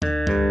Música